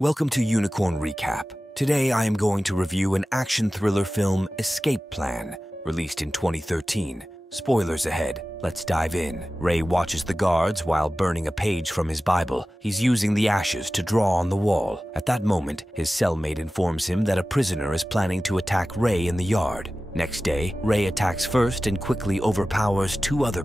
Welcome to Unicorn Recap. Today I am going to review an action thriller film, Escape Plan, released in 2013. Spoilers ahead. Let's dive in. Ray watches the guards while burning a page from his Bible. He's using the ashes to draw on the wall. At that moment, his cellmate informs him that a prisoner is planning to attack Ray in the yard. Next day, Ray attacks first and quickly overpowers two other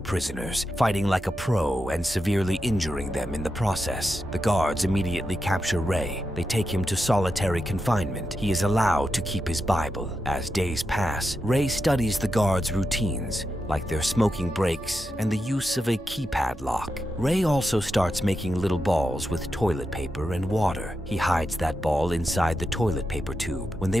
prisoners, fighting like a pro and severely injuring them in the process. The guards immediately capture Ray. They take him to solitary confinement. He is allowed to keep his Bible. As days pass, Ray studies the guards' routines like their smoking breaks and the use of a keypad lock. Ray also starts making little balls with toilet paper and water. He hides that ball inside the toilet paper tube. When they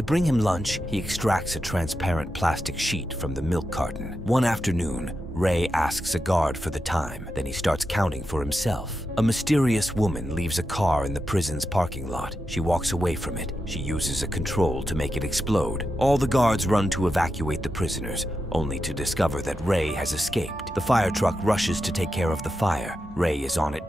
bring him lunch, he extracts a transparent plastic sheet from the milk carton. One afternoon, Ray asks a guard for the time, then he starts counting for himself. A mysterious woman leaves a car in the prison's parking lot. She walks away from it. She uses a control to make it explode. All the guards run to evacuate the prisoners, only to discover that Ray has escaped. The fire truck rushes to take care of the fire. Ray is on it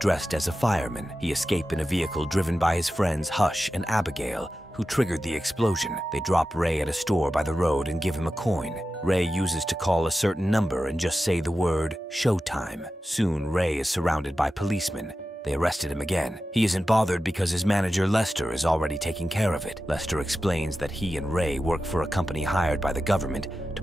dressed as a fireman. He escaped in a vehicle driven by his friends Hush and Abigail, who triggered the explosion. They drop Ray at a store by the road and give him a coin. Ray uses to call a certain number and just say the word showtime. Soon, Ray is surrounded by policemen. They arrested him again. He isn't bothered because his manager Lester is already taking care of it. Lester explains that he and Ray work for a company hired by the government to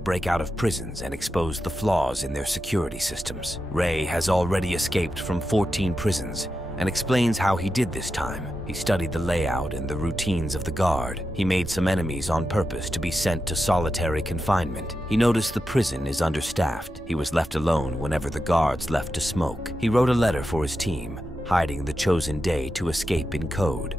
break out of prisons and expose the flaws in their security systems. Ray has already escaped from 14 prisons and explains how he did this time. He studied the layout and the routines of the guard. He made some enemies on purpose to be sent to solitary confinement. He noticed the prison is understaffed. He was left alone whenever the guards left to smoke. He wrote a letter for his team, hiding the chosen day to escape in code.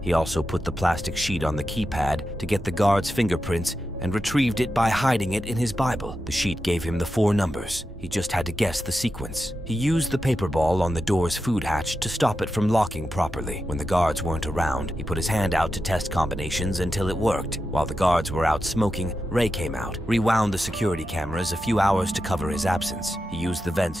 He also put the plastic sheet on the keypad to get the guard's fingerprints and retrieved it by hiding it in his Bible. The sheet gave him the four numbers. He just had to guess the sequence. He used the paper ball on the door's food hatch to stop it from locking properly. When the guards weren't around, he put his hand out to test combinations until it worked. While the guards were out smoking, Ray came out, rewound the security cameras a few hours to cover his absence. He used the vents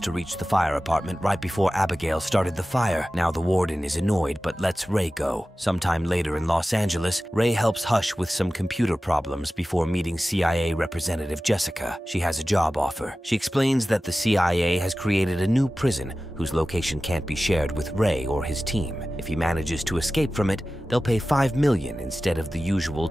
to reach the fire apartment right before Abigail started the fire. Now the warden is annoyed but lets Ray go. Sometime later in Los Angeles, Ray helps Hush with some computer problems before meeting CIA representative Jessica. She has a job offer. She explains that the CIA has created a new prison whose location can't be shared with Ray or his team. If he manages to escape from it, they'll pay 5 million instead of the usual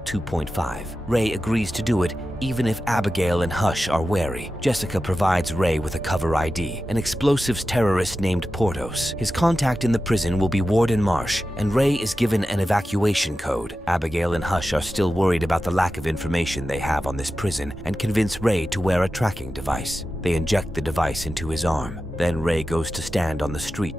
2.5. Ray agrees to do it even if Abigail and Hush are wary. Jessica provides Ray with a cover ID, an explosives terrorist named Portos. His contact in the prison will be Warden Marsh, and Ray is given an evacuation code. Abigail and Hush are still worried about the lack of information they have on this prison and convince Ray to wear a tracking device. They inject the device into his arm. Then Ray goes to stand on the street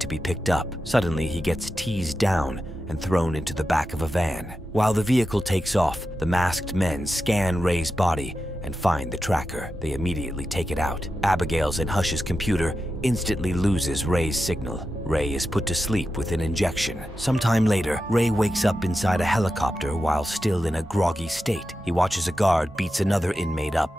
to be picked up. Suddenly, he gets teased down and thrown into the back of a van. While the vehicle takes off, the masked men scan Ray's body and find the tracker. They immediately take it out. Abigail's and Hush's computer instantly loses Ray's signal. Ray is put to sleep with an injection. Sometime later, Ray wakes up inside a helicopter while still in a groggy state. He watches a guard beats another inmate up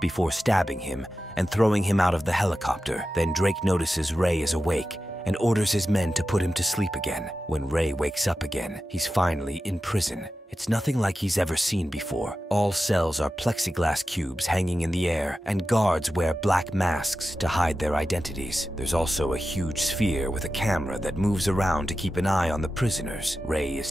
before stabbing him and throwing him out of the helicopter. Then Drake notices Ray is awake and orders his men to put him to sleep again. When Ray wakes up again, he's finally in prison. It's nothing like he's ever seen before. All cells are plexiglass cubes hanging in the air, and guards wear black masks to hide their identities. There's also a huge sphere with a camera that moves around to keep an eye on the prisoners. Ray is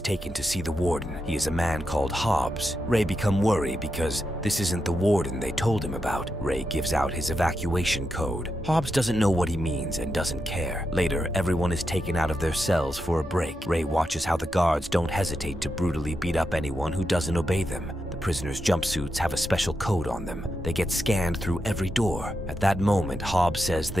taken to see the warden. He is a man called Hobbs. Ray become worried because this isn't the warden they told him about. Ray gives out his evacuation code. Hobbs doesn't know what he means and doesn't care. Later, everyone is taken out of their cells for a break. Ray watches how the guards don't hesitate to brutally beat up anyone who doesn't obey them. Prisoners' jumpsuits have a special code on them. They get scanned through every door. At that moment, Hobbs says the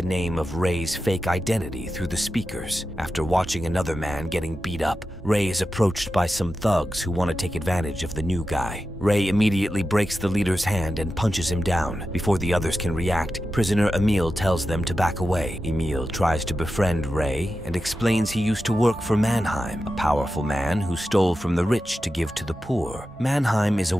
name of Ray's fake identity through the speakers. After watching another man getting beat up, Ray is approached by some thugs who want to take advantage of the new guy. Ray immediately breaks the leader's hand and punches him down. Before the others can react, prisoner Emil tells them to back away. Emil tries to befriend Ray and explains he used to work for Mannheim, a powerful man who stole from the rich to give to the poor. Mannheim is a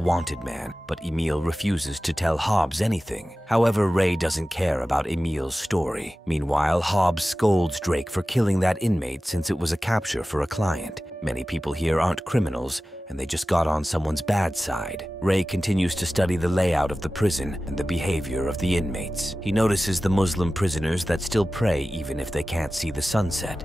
wanted man, but Emil refuses to tell Hobbs anything. However, Ray doesn't care about Emil's story. Meanwhile, Hobbs scolds Drake for killing that inmate since it was a capture for a client. Many people here aren't criminals, and they just got on someone's bad side. Ray continues to study the layout of the prison and the behavior of the inmates. He notices the Muslim prisoners that still pray even if they can't see the sunset.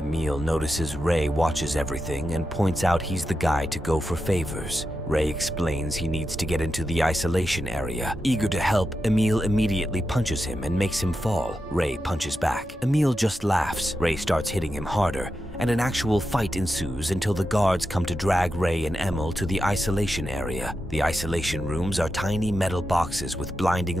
Emil notices Ray watches everything and points out he's the guy to go for favors. Ray explains he needs to get into the isolation area. Eager to help, Emil immediately punches him and makes him fall. Ray punches back. Emil just laughs. Ray starts hitting him harder, and an actual fight ensues until the guards come to drag Ray and Emil to the isolation area. The isolation rooms are tiny metal boxes with blinding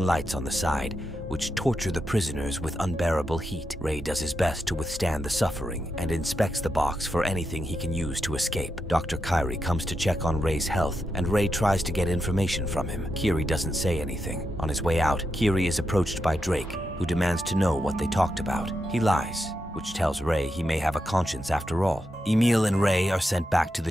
lights on the side which torture the prisoners with unbearable heat. Ray does his best to withstand the suffering and inspects the box for anything he can use to escape. Dr. Kyrie comes to check on Ray's health, and Ray tries to get information from him. Kyrie doesn't say anything. On his way out, Kyrie is approached by Drake, who demands to know what they talked about. He lies, which tells Ray he may have a conscience after all. Emil and Ray are sent back to the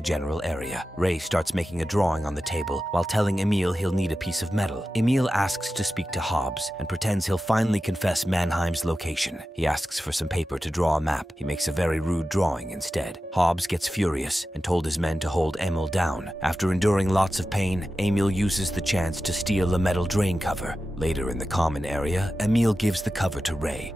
general area. Ray starts making a drawing on the table while telling Emil he'll need a piece of metal. Emil asks to speak to Hobbs and pretends he'll finally confess Mannheim's location. He asks for some paper to draw a map. He makes a very rude drawing instead. Hobbs gets furious and told his men to hold Emil down. After enduring lots of pain, Emil uses the chance to steal a metal drain cover. Later in the common area, Emil gives the cover to Ray,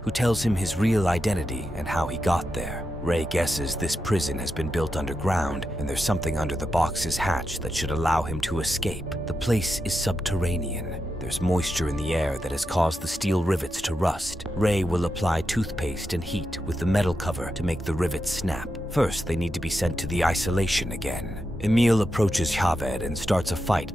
who tells him his real identity and how he got there. Ray guesses this prison has been built underground and there's something under the box's hatch that should allow him to escape. The place is subterranean. There's moisture in the air that has caused the steel rivets to rust. Ray will apply toothpaste and heat with the metal cover to make the rivets snap. First, they need to be sent to the isolation again. Emil approaches Javed and starts a fight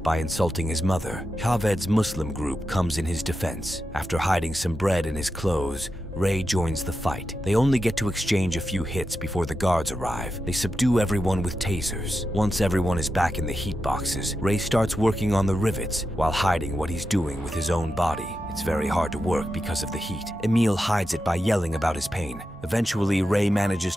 by insulting his mother. Javed's Muslim group comes in his defense. After hiding some bread in his clothes, Ray joins the fight. They only get to exchange a few hits before the guards arrive. They subdue everyone with tasers. Once everyone is back in the heat boxes, Ray starts working on the rivets while hiding what he's doing with his own body. It's very hard to work because of the heat. Emil hides it by yelling about his pain. Eventually, Ray manages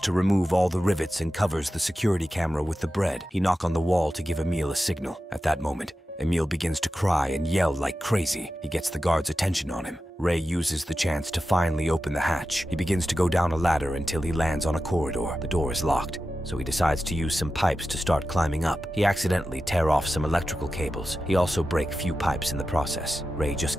to remove all the rivets and covers the security camera with the bread. He knocks on the wall to give Emil a signal. At that moment, Emil begins to cry and yell like crazy. He gets the guard's attention on him. Ray uses the chance to finally open the hatch. He begins to go down a ladder until he lands on a corridor. The door is locked, so he decides to use some pipes to start climbing up. He accidentally tear off some electrical cables. He also break few pipes in the process. Ray just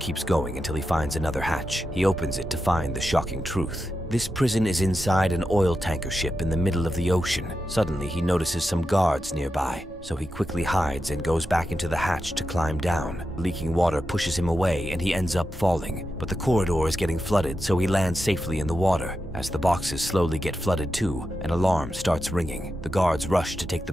keeps going until he finds another hatch. He opens it to find the shocking truth. This prison is inside an oil tanker ship in the middle of the ocean. Suddenly, he notices some guards nearby, so he quickly hides and goes back into the hatch to climb down. Leaking water pushes him away and he ends up falling, but the corridor is getting flooded, so he lands safely in the water. As the boxes slowly get flooded too, an alarm starts ringing. The guards rush to take the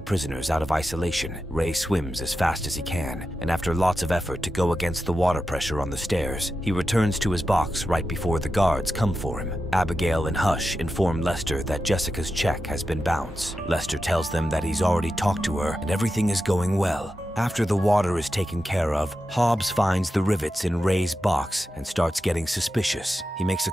prisoners out of isolation. Ray swims as fast as he can, and after lots of effort to go against the water pressure on the stairs, he returns to his box right before the guards come for him. Abigail and Hush inform Lester that Jessica's check has been bounced. Lester tells them that he's already talked to her and everything is going well. After the water is taken care of, Hobbs finds the rivets in Ray's box and starts getting suspicious. He makes a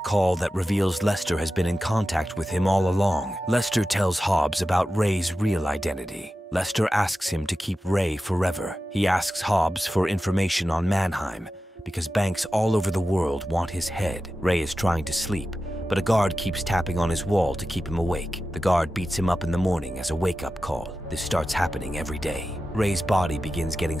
call that reveals Lester has been in contact with him all along. Lester tells Hobbs about Ray's real identity. Lester asks him to keep Ray forever. He asks Hobbs for information on Mannheim because banks all over the world want his head. Ray is trying to sleep, but a guard keeps tapping on his wall to keep him awake. The guard beats him up in the morning as a wake-up call. This starts happening every day. Ray's body begins getting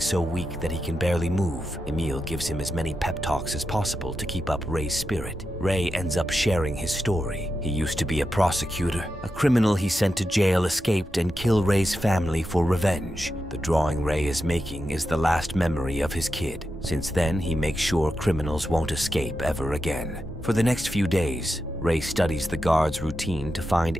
so weak that he can barely move. Emil gives him as many pep talks as possible to keep up Ray's spirit. Ray ends up sharing his story. He used to be a prosecutor. A criminal he sent to jail escaped and killed Ray's family for revenge. The drawing Ray is making is the last memory of his kid. Since then, he makes sure criminals won't escape ever again. For the next few days, Ray studies the guard's routine to find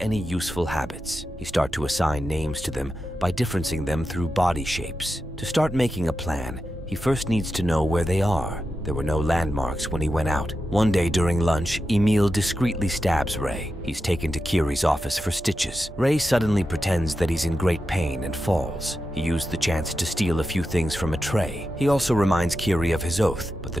any useful habits. He starts to assign names to them by differencing them through body shapes. To start making a plan, he first needs to know where they are. There were no landmarks when he went out. One day during lunch, Emil discreetly stabs Ray. He's taken to Kyrie's office for stitches. Ray suddenly pretends that he's in great pain and falls. He used the chance to steal a few things from a tray. He also reminds Kyrie of his oath, but the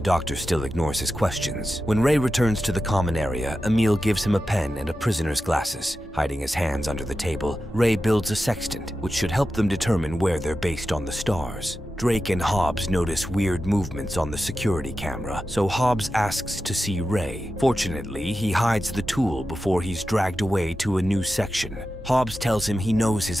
doctor still ignores his questions. When Ray returns to the common area, Emil gives him a pen and a prisoner's glasses. Hiding his hands under the table, Ray builds a sextant, which should help them determine where they're based on the stars. Drake and Hobbs notice weird movements on the security camera, so Hobbs asks to see Ray. Fortunately, he hides the tool before he's dragged away to a new section. Hobbs tells him he knows his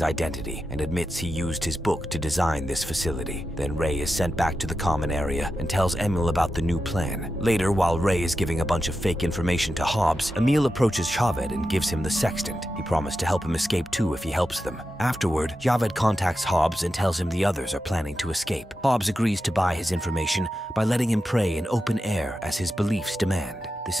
identity and admits he used his book to design this facility. Then Ray is sent back to the common area and tells Emil about the new plan. Later, while Ray is giving a bunch of fake information to Hobbs, Emil approaches Javed and gives him the sextant. He promised to help him escape too if he helps them. Afterward, Javed contacts Hobbs and tells him the others are planning to escape. Hobbs agrees to buy his information by letting him pray in open air as his beliefs demand. This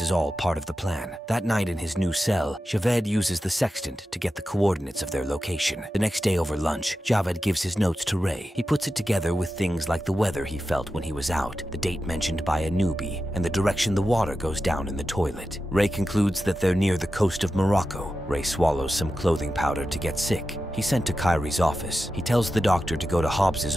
is all part of the plan. That night in his new cell, Javed uses the sextant to get the coordinates of their location. The next day over lunch, Javed gives his notes to Ray. He puts it together with things like the weather he felt when he was out, the date mentioned by a newbie, and the direction the water goes down in the toilet. Ray concludes that they're near the coast of Morocco. Ray swallows some clothing powder to get sick. He's sent to Kyrie's office. He tells the doctor to go to Hobbs's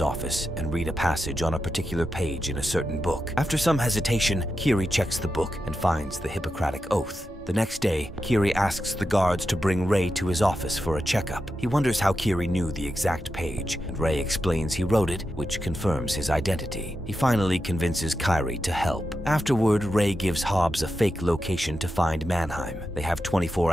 office and read a passage on a particular page in a certain book. After some hesitation, Kyrie checks the book and finds the Hippocratic Oath. The next day, Kyrie asks the guards to bring Ray to his office for a checkup. He wonders how Kyrie knew the exact page, and Ray explains he wrote it, which confirms his identity. He finally convinces Kyrie to help. Afterward, Ray gives Hobbs a fake location to find Mannheim. They have 24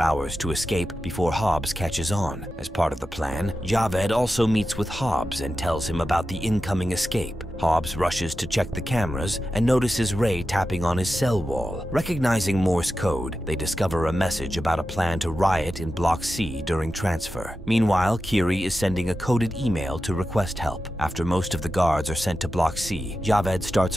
hours to escape before Hobbs catches on. As part of the plan, Javed also meets with Hobbs and tells him about the incoming escape. Hobbs rushes to check the cameras and notices Ray tapping on his cell wall. Recognizing Morse code, they discover a message about a plan to riot in Block C during transfer. Meanwhile, Kyrie is sending a coded email to request help. After most of the guards are sent to Block C, Javed starts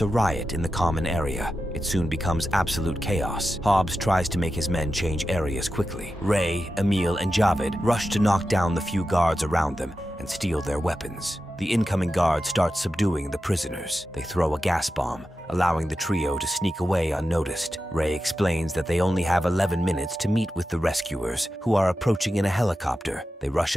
a riot in the common area. It soon becomes absolute chaos. Hobbs tries to make his men change areas quickly. Ray, Emil, and Javed rush to knock down the few guards around them and steal their weapons. The incoming guards start subduing the prisoners. They throw a gas bomb, allowing the trio to sneak away unnoticed. Ray explains that they only have 11 minutes to meet with the rescuers, who are approaching in a helicopter. They rush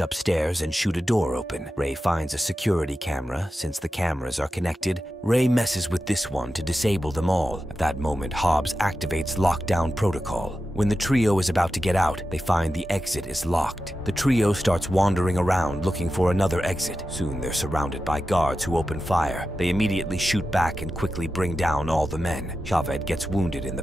upstairs and shoot a door open. Ray finds a security camera. Since the cameras are connected, Ray messes with this one to disable them all. At that moment, Hobbs activates lockdown protocol. When the trio is about to get out, they find the exit is locked. The trio starts wandering around looking for another exit. Soon they're surrounded by guards who open fire. They immediately shoot back and quickly bring down all the men. Javed gets wounded in the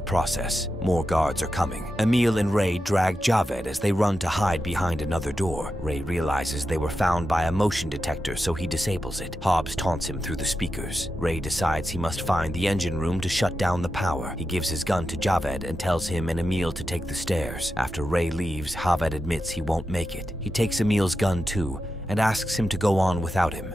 process. More guards are coming. Emil and Ray drag Javed as they run to hide behind another door. Ray realizes they were found by a motion detector, so he disables it. Hobbs taunts him through the speakers. Ray decides he must find the engine room to shut down the power. He gives his gun to Javed and tells him and Emil to take the stairs. After Ray leaves, Javed admits he won't make it. He takes Emil's gun too and asks him to go on without him.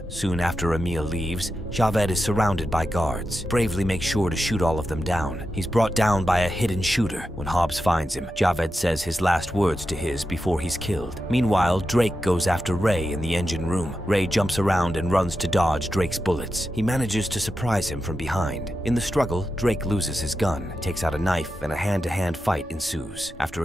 Soon after Emil leaves, Javed is surrounded by guards. Bravely makes sure to shoot all of them down. He's brought down by a hidden shooter. When Hobbs finds him, Javed says his last words to his before he's killed. Meanwhile, Drake goes after Ray in the engine room. Ray jumps around and runs to dodge Drake's bullets. He manages to surprise him from behind. In the struggle, Drake loses his gun, takes out a knife, and a hand-to-hand -hand fight ensues. After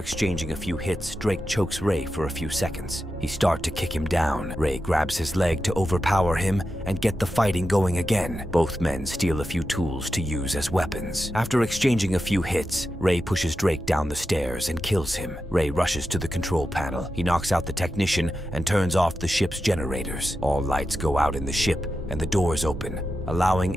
exchanging a few hits, Drake chokes Ray for a few seconds. He start to kick him down. Ray grabs his leg to overpower him and get the fighting going again. Both men steal a few tools to use as weapons. After exchanging a few hits, Ray pushes Drake down the stairs and kills him. Ray rushes to the control panel. He knocks out the technician and turns off the ship's generators. All lights go out in the ship and the doors open allowing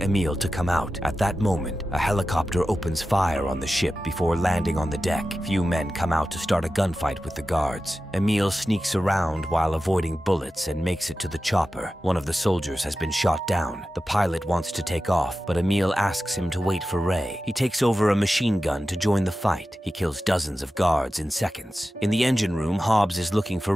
Emil to come out. At that moment, a helicopter opens fire on the ship before landing on the deck. Few men come out to start a gunfight with the guards. Emil sneaks around while avoiding bullets and makes it to the chopper. One of the soldiers has been shot down. The pilot wants to take off, but Emil asks him to wait for Ray. He takes over a machine gun to join the fight. He kills dozens of guards in seconds. In the engine room, Hobbs is looking for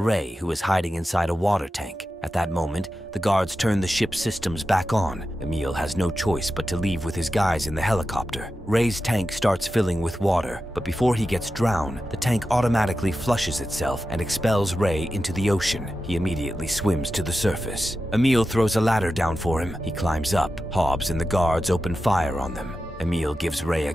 Ray, who is hiding inside a water tank. At that moment, the guards turn the ship's systems back on. Emil has no choice but to leave with his guys in the helicopter. Ray's tank starts filling with water, but before he gets drowned, the tank automatically flushes itself and expels Ray into the ocean. He immediately swims to the surface. Emil throws a ladder down for him. He climbs up. Hobbs and the guards open fire on them. Emil gives Ray a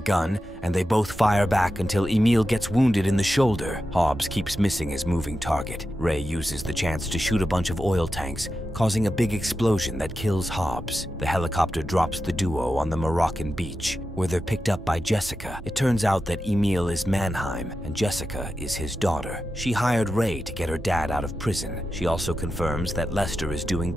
gun, and they both fire back until Emil gets wounded in the shoulder. Hobbs keeps missing his moving target. Ray uses the chance to shoot a bunch of oil tanks, causing a big explosion that kills Hobbs. The helicopter drops the duo on the Moroccan beach, where they're picked up by Jessica. It turns out that Emil is Mannheim, and Jessica is his daughter. She hired Ray to get her dad out of prison. She also confirms that Lester is doing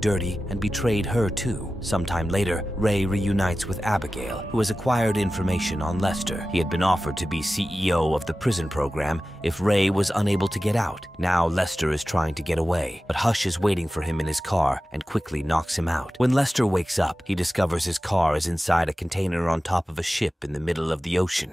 dirty and betrayed her too. Sometime later, Ray reunites with Abigail, who has information on Lester. He had been offered to be CEO of the prison program if Ray was unable to get out. Now Lester is trying to get away, but Hush is waiting for him in his car and quickly knocks him out. When Lester wakes up, he discovers his car is inside a container on top of a ship in the middle of the ocean.